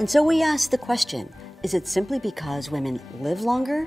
And so we ask the question is it simply because women live longer,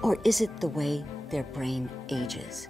or is it the way their brain ages?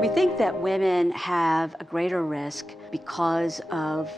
We think that women have a greater risk because of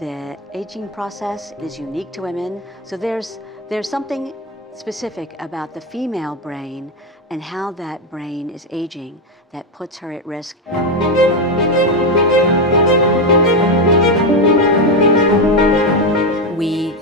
the aging process is unique to women. So there's, there's something specific about the female brain and how that brain is aging that puts her at risk.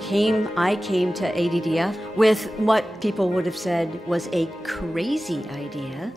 Came, I came to ADDF with what people would have said was a crazy idea.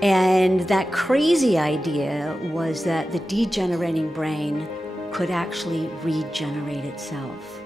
And that crazy idea was that the degenerating brain could actually regenerate itself.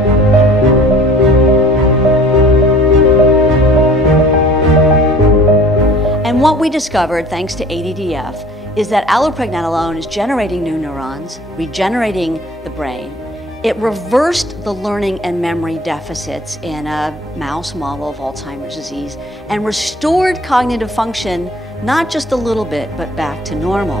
What we discovered, thanks to ADDF, is that allopregnanolone is generating new neurons, regenerating the brain, it reversed the learning and memory deficits in a mouse model of Alzheimer's disease and restored cognitive function not just a little bit, but back to normal.